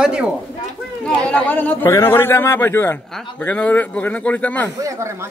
objetivo. No, el aguaro no. ¿Por qué no corriste más, pues, Chuga? ¿Por qué no, por qué no corriste más?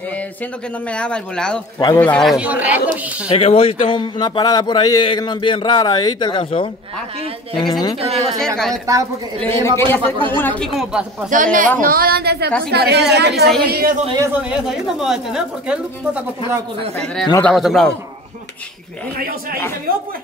Eh, siento que no me daba el volado. ¿Cuál volado? Es que vos hiciste un- una parada por ahí eh, que no es bien rara ahí te alcanzó. Aquí. Es que sentí que me iba cerca. Estaba porque Le, le quería hacer como una aquí como para pasarle ¿Dónde? debajo. No, ¿dónde se Casi puso parecía a que le pelear? salía. eso, eso, eso, ahí no me va a detener porque él no está acostumbrado a correr así. No estaba acostumbrado. Venga, yo sé, ahí se vio pues.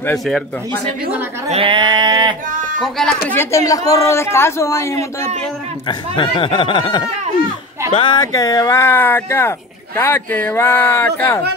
No es cierto. Ahí se vio la carrera. Con que las crecientes me las corro descalzo, hay un montón de piedras. ¡Vaque, vaca! ¡Caque, vaca!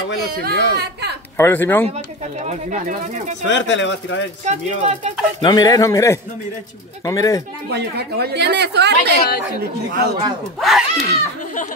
Abuelo Simeón. Abuelo Simón. Suerte le va a tirar el Simeón. No miré, no miré. No miré. Tiene suerte.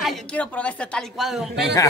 Ay, yo quiero probar este tal y cual de Don Pedro.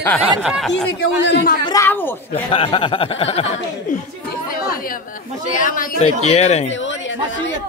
Dicen que uno de los más bravos. Se aman y Se quieren. Se odian.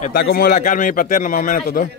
Está como la Carmen y Paterna, más o menos, estos dos.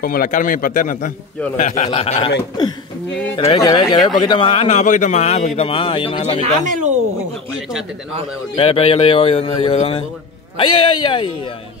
Como la Carmen y Paterna, ¿está? Yo no entiendo la Carmen. Que ve, que ve, que ve, un poquito más. No, un poquito más, un poquito más. Ahí no es la mitad. Dámelo. Espera, espera, yo le digo dónde, digo dónde. ¡Ay, ay, ay, ay! ay.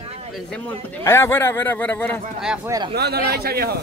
Allá afuera, afuera, afuera, afuera. allá afuera. No, no lo echa viejo.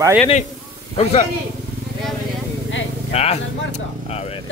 Va, Jenny. Usa. Ah, a ver.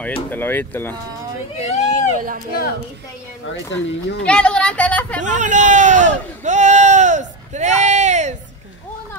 Oístelo, oístelo. Ay, qué lindo el amor. Ahí está el niño. Que durante la semana. Uno, dos, tres. Uno.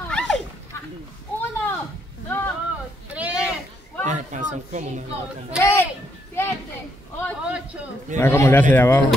Uno. Dos. Tres. Cuatro. Cinco. Seis. Siete. Ocho. Mira cómo le hace allá abajo.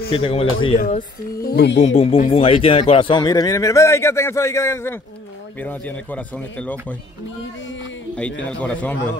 Siente cómo le hacía. Bum, bum, bum, bum, bum. Ahí tiene el corazón. Mire, mire, mire. Ahí, quédate en el sol, ahí, quédate en el sol. Mira dónde tiene el corazón este loco. Ahí, ahí tiene el corazón, ve.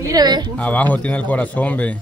Mire, ve. Abajo tiene el corazón, ve.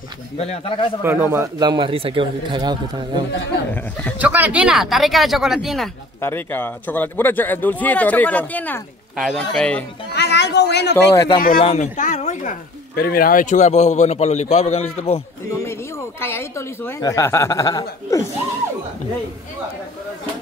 Pero no, dan más risa que los cagados que están allá. Chocolatina, está rica la chocolatina. Está rica, chocolate. Pura cho- el dulcito, Pura rico. chocolatina. Ay, don Pei. Haga algo bueno, Todos Pei, que están oiga. Pero mira, Bechuga, vos bueno para los licuados, ¿por qué no lo hiciste vos? No me dijo, calladito lo hizo él.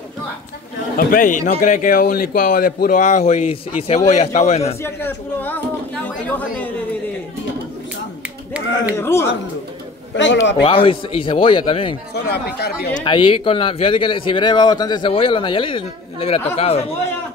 ¿no cree que un licuado de puro ajo y, y cebolla está bueno? Decía que de puro ajo y hoja de, de, de, de, de, esta, de ruda. O ajo y, y cebolla también. Solo a picar bien. Ahí con la, fíjate que le- si hubiera llevado bastante cebolla, la Nayeli le, le hubiera tocado. Cebolla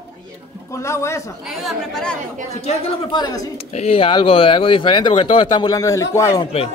con el agua esa. ¿Le ayuda a prepararlo? Si quieren que lo preparen así. Sí, algo, algo diferente porque todos están burlando de ese licuado, Pei.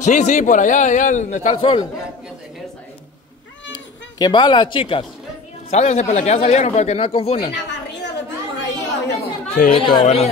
Sí, sí, por allá, allá donde está el sol. ¿Quién va? Las chicas. Sálganse por las que ya salieron para que no se confundan. Sí, todo bueno.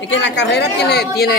Es que en la carrera tiene, tiene.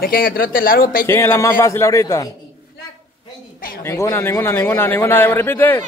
Es que en el trote largo. ¿Quién es la más fácil ahorita? Ninguna, ninguna, ninguna, ninguna. ¿Repite?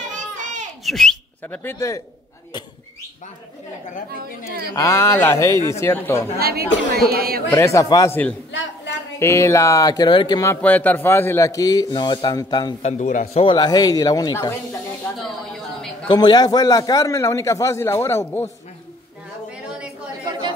¿Se repite? Ah, la Heidi, cierto. Presa fácil. Y la, quiero ver qué más puede estar fácil aquí. No, tan, tan, tan dura. Solo la Heidi, la única. Como ya fue la Carmen, la única fácil ahora sos vos.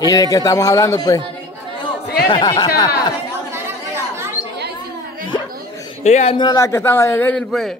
¿Y de qué estamos hablando, pues? Ella no era la que estaba de débil, pues.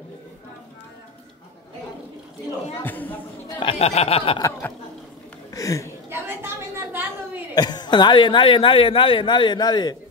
Ya me está amenazando, mire. nadie, nadie, nadie, nadie, nadie, nadie.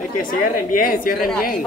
Es que cierren bien, cierren bien.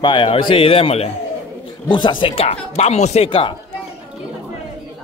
Vaya, hoy sí, démosle. Busa seca, vamos seca.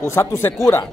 Usa tu secura.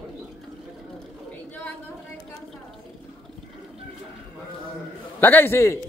La Casey.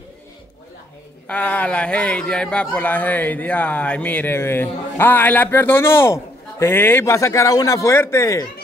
Ah, la Heidi, ahí va por la Heidi. Ay, mire, ve. Ay, la perdonó. Ey, va a sacar a una fuerte.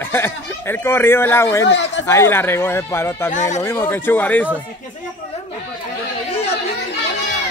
El corrido de la buena. Ahí la regó de palo también. Lo mismo que el chugarizo.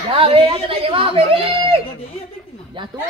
Ya, ve, ya te la llevas. Ya estuvo.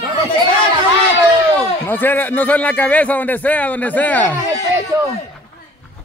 ¿Dónde sea? No sea, no sea en la cabeza, donde sea, donde sea. El.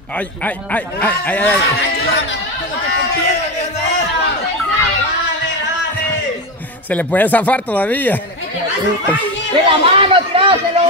Ay, ay, ay, ay, ay, ay. Se le puede zafar todavía. De la mano, tiráselo.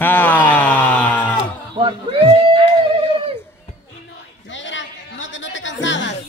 Ah.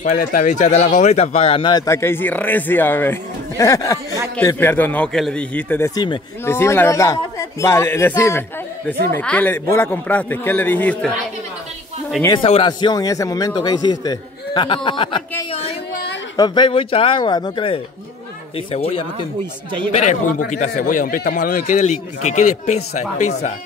¿Cuál es esta bicha de la favorita para ganar? Esta Casey recia, ve. Te perdonó que le dijiste, decime, decime la verdad. ya la sentí Va, así, decime, decime, ¿qué le, vos la compraste, ¿qué le dijiste? En esa oración, en ese momento, ¿qué hiciste? No, porque yo igual. Pey, mucha agua, ¿no crees? Y cebolla no tiene. Pero es muy poquita cebolla, Pey, estamos hablando de que quede, que quede espesa, espesa.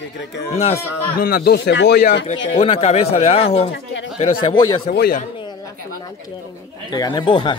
Unas, unas dos cebollas, una cabeza de ajo, pero cebolla, cebolla. Que gané vos.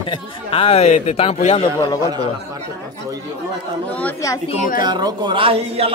Ah, eh, te están apoyando por los golpes. No, si así. ¿verdad?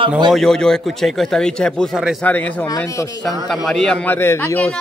No, yo, yo escuché que esta bicha se puso a rezar en ese momento. Santa María, Madre de Dios,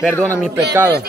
perdona mis pecados.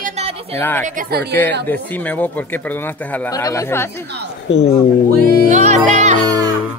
Mira, ¿por qué? Decime vos, ¿por qué perdonaste a la, a la gente? Uh, No, o sea.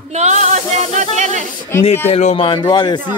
No, o sea, no tiene. ni te lo mandó a decir.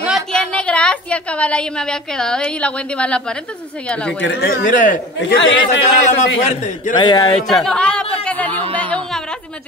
No tiene gracia, cabal, ahí me había quedado y la Wendy va a la pared, entonces seguía la Wendy. mire, es que quiere sacar a la más fuerte. Quiere Vaya Está hecha. enojada porque le di un, be- un abrazo y me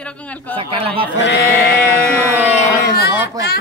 tiró con el codo. Sacarla más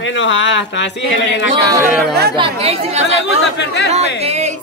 Enojada, hasta así se le en la cara. No le gusta perder, pues.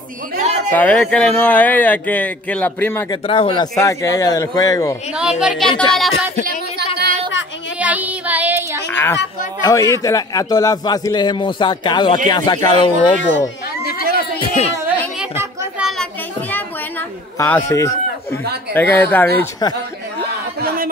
¿Sabes qué le enoja a ella? Que, que la prima que trajo la saque ella del juego. No, porque a todas las fáciles hemos sacado y ahí iba ella. Ah, oíste, a todas las fáciles hemos sacado. Aquí han sacado bobo. En estas cosas la que es buena. Ah, sí. Es que esta bicha.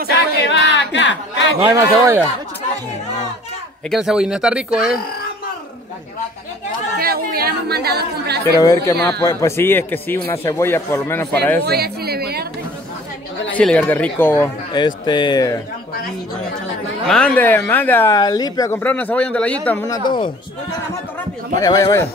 Saque vaca. No hay más cebolla. Es que el cebollín está rico, ¿eh? Que hubiéramos mandado a comprar Quiero ver qué más. Pues, pues sí, es que sí, una cebolla por lo menos para eso. chile verde. Chile verde rico. Este. Mande, mande a Limpio a comprar una cebolla en Delayita, unas dos. Vaya, vaya, vaya.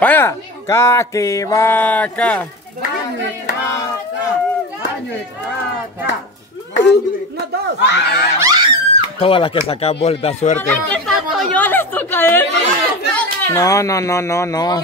Vaya. Caqui, vaca. Todas las que sacas vos da suerte. No, no, no, no, no.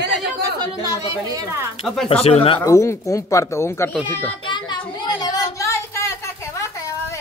Pues sí, una, un, un, parto, un cartoncito.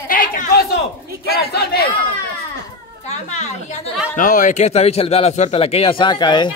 ¡Ey, qué coso! ¡Para el sol, ve! No, es que esta bicha le da la suerte, la que ella saca, ¿eh?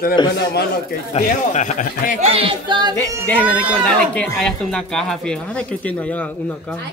Tiene buena mano que Viejo, de- déjenme recordarles que hay hasta una caja, fíjate que tiene allá una caja.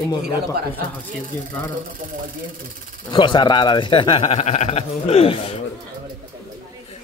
Como ropa, cosas así, bien raras. Cosa rara. de-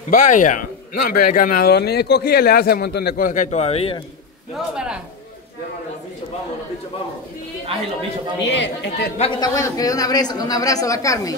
Vaya. No, pero el ganador ni escogía, le hace un montón de cosas que hay todavía. Ay, los bichos, Bien, este, va que está bueno que dé un abrazo, un abrazo a la Carmen.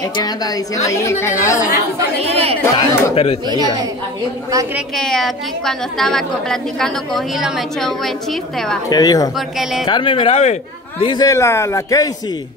Es que me anda diciendo ahí cagado. Distraída. Va a creer que aquí cuando estaba platicando con Gilo me echó un buen chiste, va. ¿Qué dijo? Porque le... Carmen Mirabe, dice la, la Casey.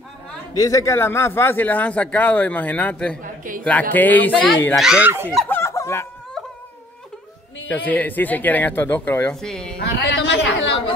Dice que las más fáciles han sacado, imagínate. La Casey, la Casey. La... Sí, sí, sí se quieren estos dos, creo yo.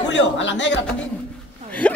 Julio, a la negra también.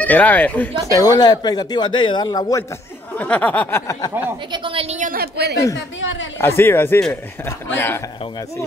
Mira, ve, según las expectativas de ella, dar la vuelta. Es que con el niño no se puede. Expectativa realidad. Así ve, así ve. Ya, aún así.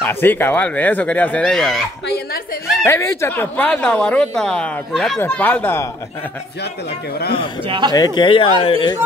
Así, cabal, ve, eso quería hacer ella. Para llenarse bien. ¡Eh, bicha, tu espalda, Baruta! Cuida tu espalda. Ya te la quebraba. pero- Es que ella. eh,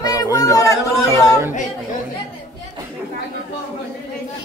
No, me huevo era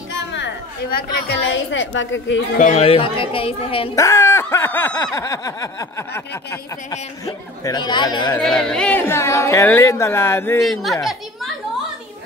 Cama. Y va a creer que le dice... Va a creer que dice... ¿Cómo Henry? Va a creer que dice Henry. Va a creer que dice Henry. Qué linda la niña.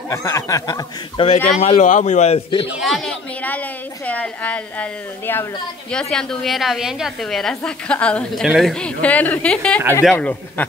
Yo ve que más lo amo, iba a decir. Mírale, mírale, dice al, al, al diablo. Yo si anduviera bien ya te hubiera sacado. ¿Quién le dijo? Henry. Al diablo. ok,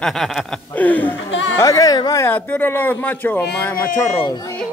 vaya, tú eres los machos, ma- machorros. me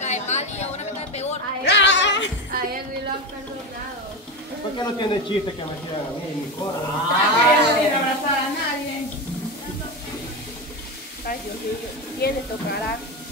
cae mal y ahora me cae peor. A Henry lo han perdonado. ¿Por qué no tiene chiste que me quieran a mí en mi cora? Nadie,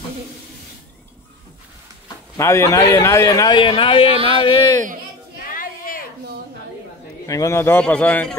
Nadie, nadie, nadie, nadie, nadie, nadie. Ninguno de los dos pasó en.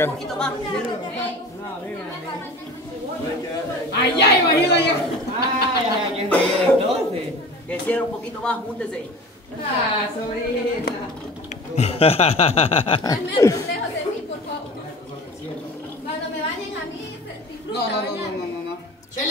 Ay, imagino. Ay, ay, entonces. Que cierre un poquito más, júntese ahí. Cuando me bañen a mí,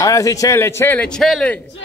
Ahora sí, chele, chele, chele. chele.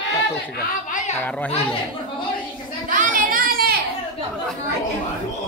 Ah, vaya. Dale, dale.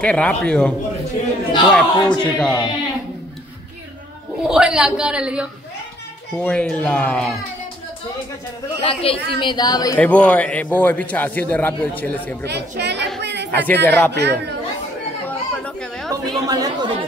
Qué rápido. Fue puchica. Uy, la cara le dio. Juela. La que sí me daba. Y Eh, vos, eh, vos, bicha, así es de rápido el chele siempre. pues. Chele puede sacar Así es de rápido. Por lo que veo, Conmigo más lento, dile.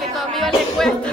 que conmigo le cuesta.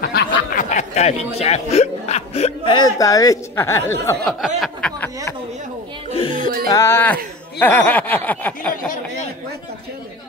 Esta bicha. Esta bicha. Chele.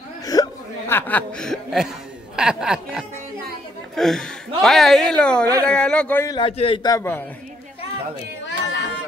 Vaya, hilo, no te hagas loco, hilo, H de Itapa.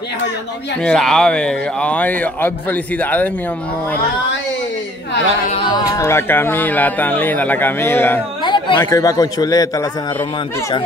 Viejo, yo no vi a Mira, ave, ay, ay, felicidades, mi amor. La Camila, tan linda, la Camila. Más que hoy va con chuleta a la cena romántica.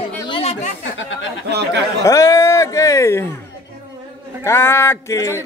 ¡Eh, ¡Caqui!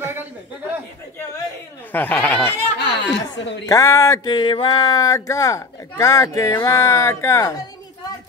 ¡Caqui, vaca! ¡Caqui, vaca!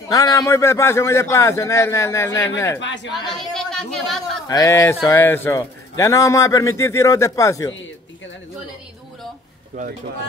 No, no, muy despacio, muy despacio, Nel, Nel, Nel, Nel, Nel. Eso, eso. Ya no vamos a permitir tiros despacio. yo le di duro.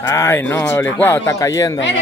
Ay, no, el licuado está cayendo. Es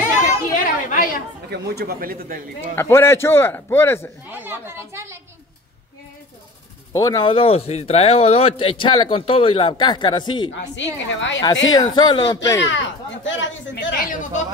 que muchos papelitos del licuado. Apure, chuga, apúrese. Para echarle aquí. Una o dos, si traes o dos, echarle con todo y la cáscara así. Así que se vaya. Así en solo, don Pei. Entera, dice, entera.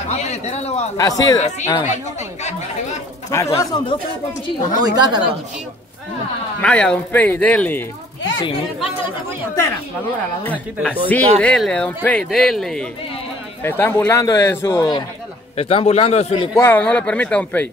Ah, entera lo va. lo Así. va. Ah, Dos Ah, pedazos con cuchillo. No, y cáscara. Vaya, don Pei, dele. Sí, La dura, la dura, quítale. así, dele, don Pei, dele. Están burlando de su, están burlando de su licuado, no le permita, don Pei.